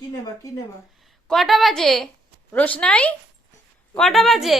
কি নেবা কি নেবা? কটা বাজে? রোশনাই? কটা বাজে?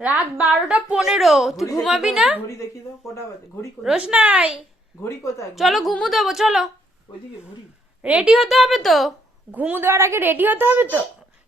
রাত বারোটা পনেরো। তুই ঘুমাবি না? ঘড়ি দেখিয়ে দাও কটা বাজে? ঘড়ি রোশনাই? ঘড়ি কোথায়? চলো ঘুমু দেবো চলো। ওইদিকে ঘড়ি রেডি হতে হবে তো? ঘুমু দেওয়ার আগে রেডি হতে হবে তো?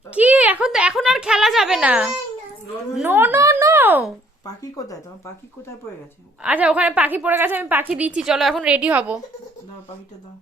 কি? এখন তো এখন আর খেলা যাবে না। No no no. পাখি কোথায়? তোমার পাখি কোথায় পড়ে গেছে? আচ্ছা ওখানে পাখি পড়ে গেছে আমি পাখি দিচ্ছি চলো এখন রেডি হব। দাও পাখিটা দাও।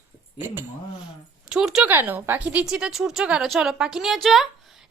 ছুটছো কেন? পাখি দিচ্ছি তো ছুটছো কেন? চলো পাখি নিয়ে চ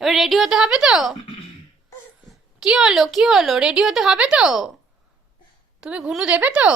এবার রেডি হতে হবে তো? কি হলো? কি হলো? রেডি হতে হবে তো? তুমি ঘুনু দেবে তো?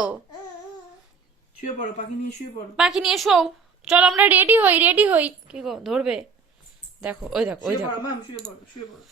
শুয়ে পড়ো পাখি নিয়ে শুয়ে পড়ো। পাখি নিয়ে শোও। চলো আমরা রেডি হই রেডি হই। কি গো ধরবে? দেখো ওই দেখো ওই দেখো। শুয়ে পড়ো শুয়ে পড়ো।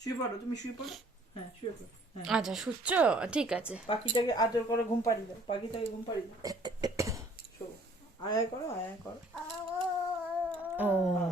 শুয়ে পড়ো তুমি শুয়ে পড়ো? হ্যাঁ শুয়ে পড়ো হ্যাঁ। আচ্ছা শুচ্ছ? ঠিক আছে। পাখিটাকে আদর করে ঘুম পাড়িয়ে দাও। পাখিটাকে ঘুম পাড়িয়ে দাও। আয়া করো ও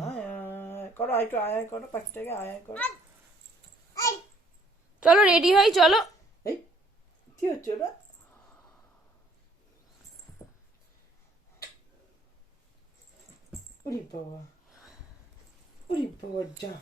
আয়, আয় করো একটু আয়া করো পাখিটাকে আয়া করো। চলো রেডি হই চলো। এই কি হচ্ছে ওটা? ওরে বাবা ওরে বাবা যা।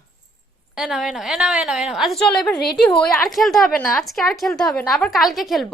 এ নাও এ নাও এ নাও এ নাও এ নাও। আচ্ছা চলো এবার রেডি হই আর খেলতে হবে না। আজকে আর খেলতে হবে না আবার কালকে খেলব।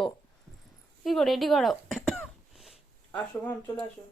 কি গো রেডি করো আসো ম্যাম চলে আসো।